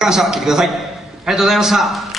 感謝、聞いてください。ありがとうございました。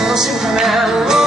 emotional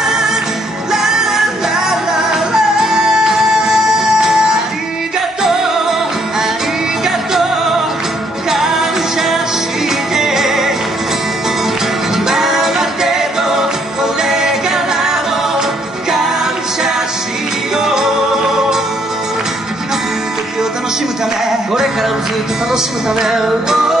ためこれからの時期楽しむため、